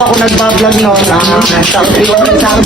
ako nagbablog noon. Sabi ko sa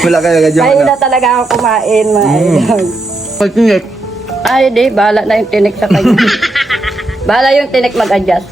Wala ka agad yung Ay, ano. na talaga ako kumain, mga idol. Pagtingit. Ay, di, bahala na yung tinik sa kanya. bahala yung tinik mag-adjust.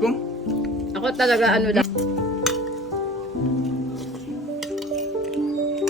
Kung? Ako talaga ano lang.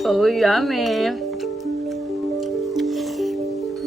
Oh, yummy.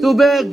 Tubig!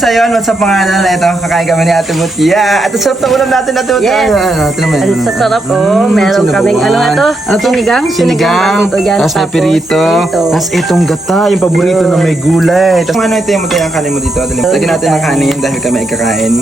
Yun, sa yun, what's up mga? Ito, kakain kami ni Ate Mutia. At ang sarap na ulam natin, Ate Mutia. Yes. Ano, ito naman. Ang sasarap oh. Meron sinabawan. kaming ano to? Ano to? Sinigang? Sinigang. Sinigang dyan. Tapos may pirito. Tapos itong gata, yung paborito na may gulay. Tapos ano ito yung ang kanin mo dito? Lagyan natin ng kanin dahil kami ay kakain.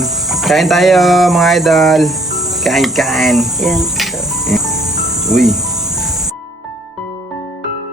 Kain tayo, mga idol. Kain, kain. Yan. Uy.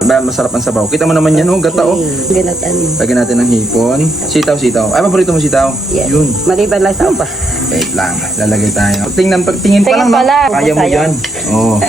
Ba, masarap ang sabaw. Kita mo naman yan, oh, gata, oh. Ginatan. Lagyan natin ng hipon. Sitaw, sitaw. Ay, paborito mo sitaw? Yes. Yun. Maliban lang sa upa. Wait lang. Lalagay tayo. Tingnan, tingin pa Tingin lang, no? pa lang. Kaya mo Sayang. yan. Oo.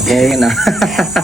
Okay na.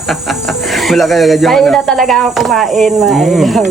Wala kayo agad yung ano. na talaga ako kumain, mga idol.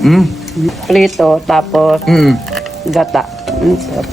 Mm. Prito, tapos Mm. gata. Mm, sarap.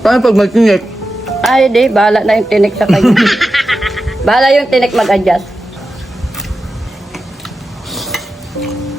Paano pag magtingit? Ay, di, bahala na yung tinik sa kanya. bahala yung tinik mag-adjust.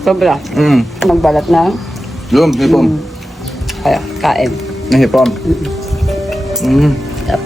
Sobra. Mm. Magbalat na. Yun, hipon. Kaya, kain. Na hipon. Mm. Yep.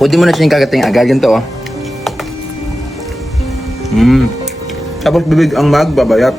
Pwede mo na siya yung kagating agad. Ganito, oh. Mm. Tapos bibig ang magbabayat.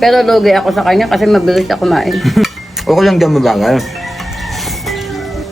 Pero lugi ako sa kanya kasi mabilis siya kumain. Okay lang dyan mabagal.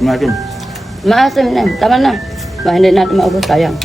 Natin. Maasim na. Tama na. Ba, hindi natin maubos. Sayang.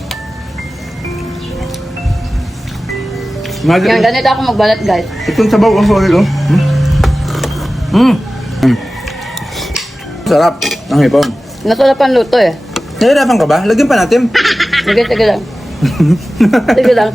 Mag- Yan, ganito ako magbalat, guys. Itong sabaw ang solid, oh. Mm. Mm. Sarap ng hipon. Masarap ang luto eh. Nahirapan ka ba? Lagyan pa natin. Sige, sige lang. sige lang.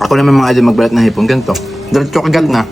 Ako naman mga idol magbalat ng hipon. Ganito. Diretso kagat na.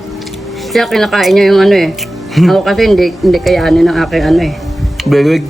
Siya kinakain niya yung ano eh. Ako kasi hindi, hindi kayanin ng aking ano eh. Bigwig.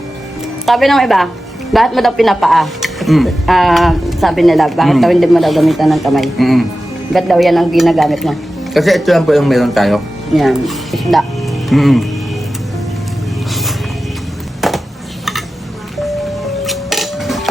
Sabi ng iba, bakit mo daw pinapaa? Mm. Ah, sabi nila, bakit Mm. daw hindi mo daw gamitan ng kamay? Mm. Ba't daw yan ang ginagamit mo? Kasi ito lang po yung meron tayo. Yan, isda. Mm.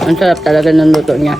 Ang sarap talaga ng luto niya.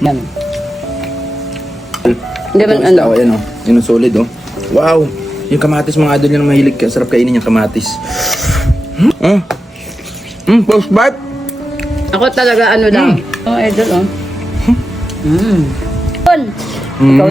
Yan. Hindi man ano. isda, Ayan oh. Yun ang solid oh. Wow. Yung kamatis mga idol yun ang mahilig. ka. Sarap kainin yung kamatis. Hmm? Mm. Mm, post bite. Ako talaga ano lang. Oh, idol oh. Mm. Yun. Mm.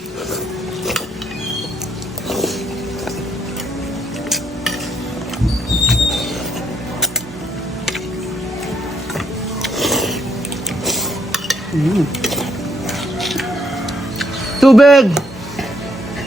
Tubig!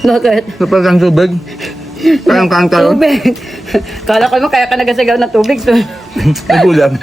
Bakit? Kapag ang tubig. Kayang kang tayo. Tubig. Kala ko mo kaya ka nagasigaw ng tubig to. Nagulam.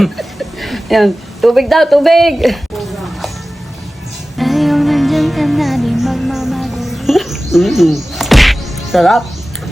Yan. Tubig daw, tubig. Ayaw nandyan ka na di magmamadali Mm-mm. Sarap.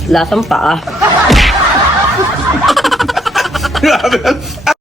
Lasang paa. Grabe.